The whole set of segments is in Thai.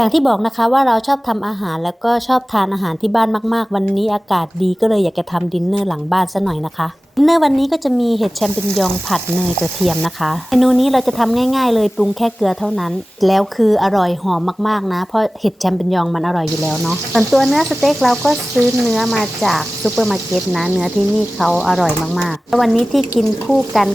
อย่างที่บอกนะคะว่าเราชอบทำอาหารแล้วก็ชอบทานอาหารที่บ้านมาก ๆ วันนี้อากาศดีก็เลยอยากจะทำดินเนอร์หลังบ้านซะหน่อยนะคะดินเนอร์วันนี้ก็จะมีเห็ดแชมปิญยองผัดเนยกระเทียมนะคะเมนูนี้เราจะทำง่าย ๆ เลยปรุงแค่เกลือเท่านั้น แล้วคืออร่อยหอมมากๆนะเพราะเห็ดแชมปิญยองมันอร่อยอยู่แล้วเนาะส่วนตัวเนื้อสเต็กเราก็ซื้อเนื้อมาจากซูเปอร์มาร์เก็ตนะเนื้อที่นี่เขาอร่อยมากๆแล้ววันนี้ที่กินคู่กัน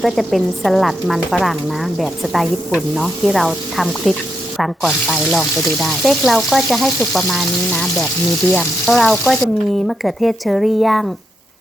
ก็จะเป็นสลัดมันฝรั่งนะแบบสไตล์ญี่ปุ่นเนาะที่เราทำคลิป ครั้งก่อนไปลองไปดูได้สเต็กเราก็จะให้สุกประมาณนี้นะแบบมีเดียมแล้วเราก็จะมีมะเขือเทศเชอรี่ย่าง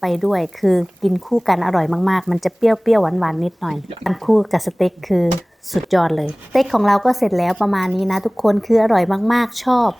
ไปด้วย คือกินคู่กันอร่อยมากๆ มันจะเปรี้ยวๆหวานๆนิดหน่อยทานคู่กับสเต็กคือสุดยอดเลยสเต็กของเราก็เสร็จแล้วประมาณนี้นะ ทุกคนคืออร่อยมากๆชอบ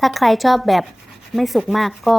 ถ้าใครชอบแบบไม่สุกมากก็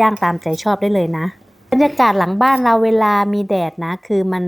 ย่างตามใจชอบได้เลยนะบรรยากาศหลังบ้านเราเวลามีแดดนะ คือมัน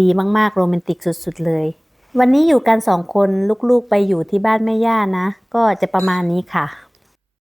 ดีมากๆโรแมนติกสุด ๆ เลย วันนี้อยู่กันสองคนลูกๆไปอยู่ที่บ้านแม่ย่านะ ก็จะประมาณนี้ค่ะ